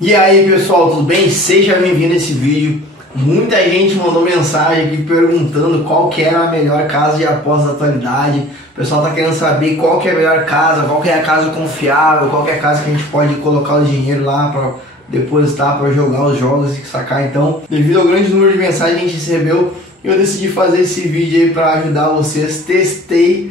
E aí pessoal, tudo bem? Seja bem-vindo a esse vídeo. Muita gente mandou mensagem aqui perguntando qual que era a melhor casa de apostas da atualidade. O pessoal tá querendo saber qual que é a melhor casa, qual que é a casa confiável, qual que é a casa que a gente pode colocar o dinheiro lá para depositar para jogar os jogos e sacar. Então, devido ao grande número de mensagens que a gente recebeu, eu decidi fazer esse vídeo aí para ajudar vocês. Testei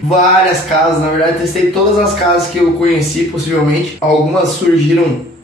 várias casas, na verdade testei todas as casas que eu conheci possivelmente. Algumas surgiram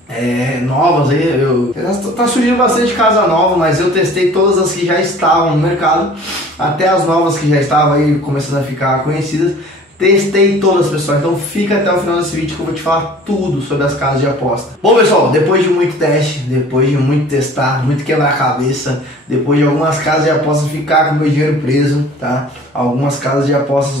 é, novas aí, eu, tá surgindo bastante casa nova, mas eu testei todas as que já estavam no mercado, até as novas que já estavam aí começando a ficar conhecidas. Testei todas, pessoal. Então fica até o final desse vídeo que eu vou te falar tudo sobre as casas de aposta. Bom, pessoal, depois de muito teste, depois de muito testar, muito quebrar cabeça, depois de algumas casas de apostas ficar com meu dinheiro preso, tá? Algumas casas de apostas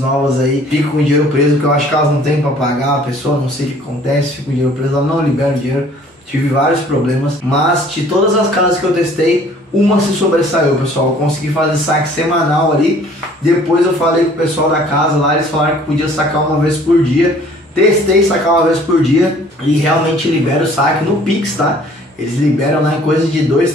novas aí ficam com o dinheiro preso, porque eu acho que elas não têm para pagar, a pessoa não sei o que acontece, fica com o dinheiro preso, ela não libera o dinheiro. Tive vários problemas, mas de todas as casas que eu testei, uma se sobressaiu, pessoal. Eu consegui fazer saque semanal ali. Depois eu falei com o pessoal da casa lá, eles falaram que podia sacar uma vez por dia. Testei sacar uma vez por dia e realmente libera o saque no Pix, tá? Eles liberam lá em coisa de 2,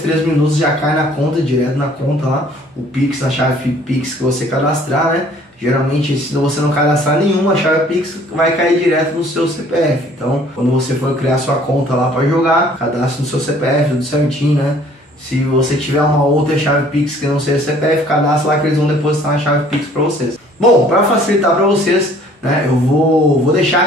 3 minutos já cai na conta, direto na conta lá. O Pix, a chave Pix que você cadastrar, né? Geralmente, se você não cadastrar nenhuma chave Pix, vai cair direto no seu CPF. Então, quando você for criar sua conta lá para jogar, cadastre no seu CPF, tudo certinho, né? Se você tiver uma outra chave Pix que não seja CPF, cadastra lá que eles vão depositar a chave Pix para vocês. Bom, para facilitar para vocês, né, eu vou, vou deixar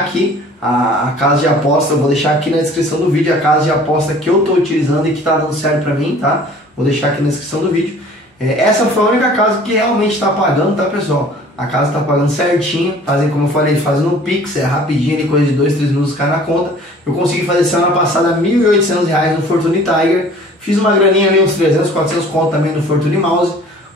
aqui a, a, casa de aposta, vou deixar aqui na descrição do vídeo a casa de aposta que eu estou utilizando e que está dando certo para mim, tá? Vou deixar aqui na descrição do vídeo. É, essa foi a única casa que realmente está pagando, tá pessoal? A casa está pagando certinho, fazem como eu falei, fazendo um Pix, é rapidinho, ali, coisa de 2, 3 minutos cai na conta. Eu consegui fazer semana passada R$ 1.800 no Fortune Tiger, fiz uma graninha ali, uns 300, 400 conto também no Fortune Mouse.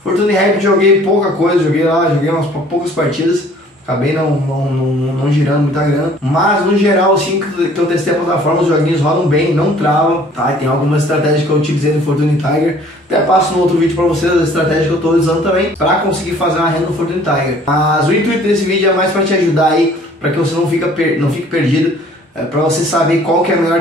Fortune Rap joguei pouca coisa, joguei lá, joguei umas poucas partidas. Acabei não, não, não, não, girando muita grana. Mas no geral, assim, que eu testei a plataforma, os joguinhos rodam bem, não travam, tá? Tem algumas estratégias que eu utilizei no Fortune Tiger. Até passo no outro vídeo pra vocês a estratégia que eu tô usando também para conseguir fazer uma renda no Fortune Tiger. Mas o intuito desse vídeo é mais para te ajudar aí, para que você não, fica per não fique perdido. É, para você saber qual que é a melhor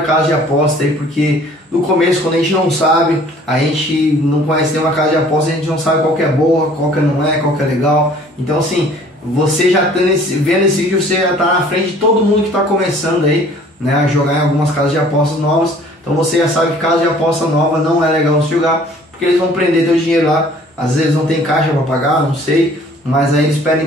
casa de aposta aí, porque no começo, quando a gente não sabe, a gente não conhece nenhuma casa de aposta, a gente não sabe qual que é boa, qual que não é, qual que é legal. Então assim, você já tá vendo esse vídeo, você já está na frente de todo mundo que está começando aí, né, a jogar em algumas casas de apostas novas. Então você já sabe que casa de aposta nova não é legal se jogar, porque eles vão prender teu dinheiro lá. Às vezes não tem caixa para pagar, não sei, mas aí eles pedem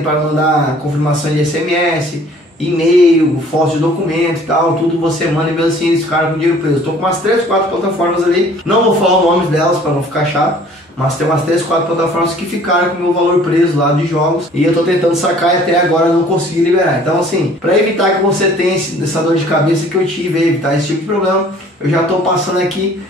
para mandar confirmação de SMS, e-mail, foto de documento e tal, tudo você manda e mesmo assim eles ficaram com dinheiro preso. Estou com umas 3, 4 plataformas ali, não vou falar o nome delas para não ficar chato, mas tem umas 3, 4 plataformas que ficaram com o meu valor preso lá de jogos e eu tô tentando sacar e até agora não consegui liberar. Então assim, para evitar que você tenha essa dor de cabeça que eu tive, evitar esse tipo de problema, eu já tô passando aqui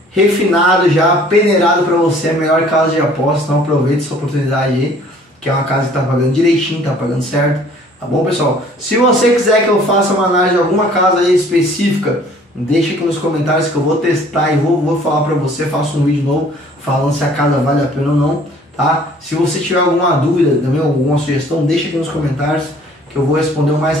refinado já, peneirado para você, a melhor casa de aposta, então aproveite essa oportunidade aí, que é uma casa que tá pagando direitinho, tá pagando certo. Tá bom, pessoal? Se você quiser que eu faça uma análise de alguma casa aí específica, deixa aqui nos comentários que eu vou testar e vou, vou falar para você, faço um vídeo novo falando se a casa vale a pena ou não, tá? Se você tiver alguma dúvida, também alguma sugestão, deixa aqui nos comentários que eu vou responder o mais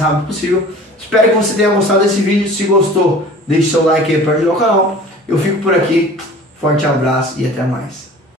rápido possível. Espero que você tenha gostado desse vídeo. Se gostou, deixe seu like aí para ajudar o canal. Eu fico por aqui. Forte abraço e até mais.